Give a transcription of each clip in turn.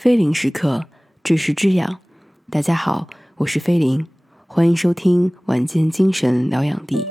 菲林时刻，知识之养。大家好，我是菲林，欢迎收听晚间精神疗养地。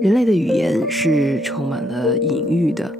人类的语言是充满了隐喻的，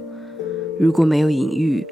如果没有隐喻，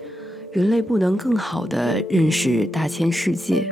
人类不能更好的认识大千世界。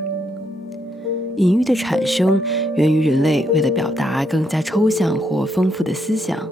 隐喻的产生源于人类为了表达更加抽象或丰富的思想，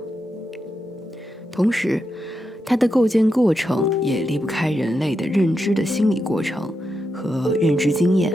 同时。它的构建过程也离不开人类的认知的心理过程和认知经验。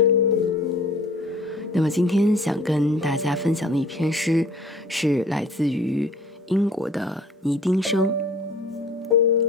那么今天想跟大家分享的一篇诗，是来自于英国的尼丁生。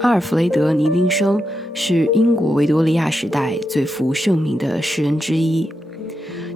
阿尔弗雷德·尼丁生是英国维多利亚时代最负盛名的诗人之一，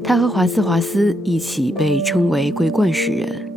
他和华兹华斯一起被称为桂冠诗人。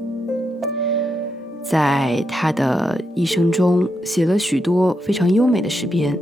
在他的一生中，写了许多非常优美的诗篇，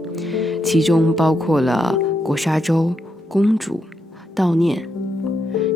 其中包括了《过沙洲》《公主》《悼念》。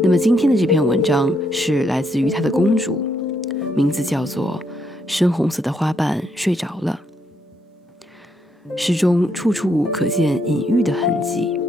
那么今天的这篇文章是来自于他的公主，名字叫做《深红色的花瓣睡着了》。诗中处处可见隐喻的痕迹，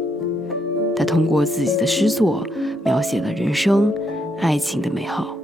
他通过自己的诗作描写了人生、爱情的美好，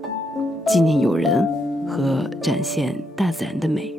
纪念友人。和展现大自然的美。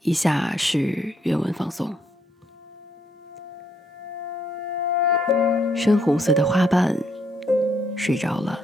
以下是原文放送：深红色的花瓣睡着了，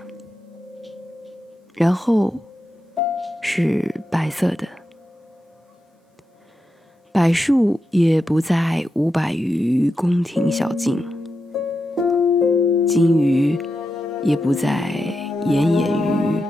然后是白色的。柏树也不再五百余宫廷小径，金鱼也不再奄奄于。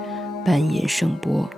扮演声波，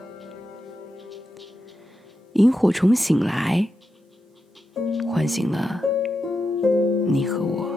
萤火虫醒来，唤醒了你和我。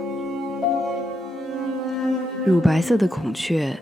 乳白色的孔雀，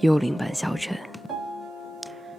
幽灵般消沉，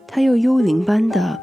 它又幽灵般的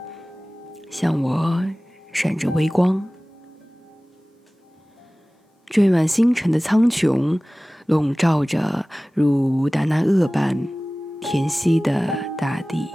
向我闪着微光。缀满星辰的苍穹，笼罩着如达那厄般。甜惜的大地，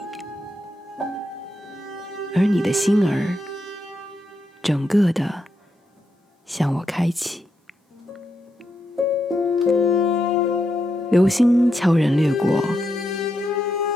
而你的心儿，整个的向我开启。流星悄然掠过，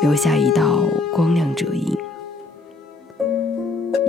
留下一道光亮折影，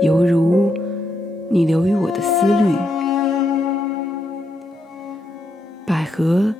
犹如你留于我的思虑。百合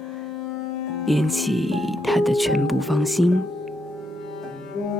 连起他的全部芳心。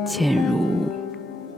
嵌入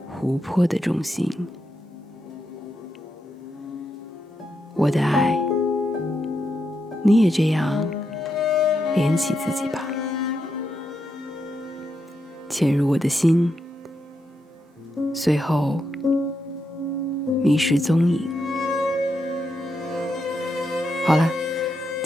湖泊的中心，我的爱，你也这样连起自己吧，嵌入我的心，随后迷失踪影。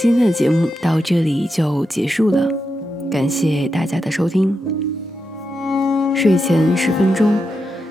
今天的节目到这里就结束了，感谢大家的收听。睡前十分钟，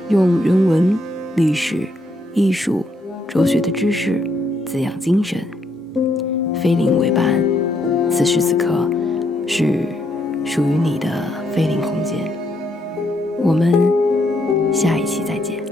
用人文、历史、艺术、哲学的知识滋养精神。菲林为伴，此时此刻是属于你的菲林空间。我们下一期再见。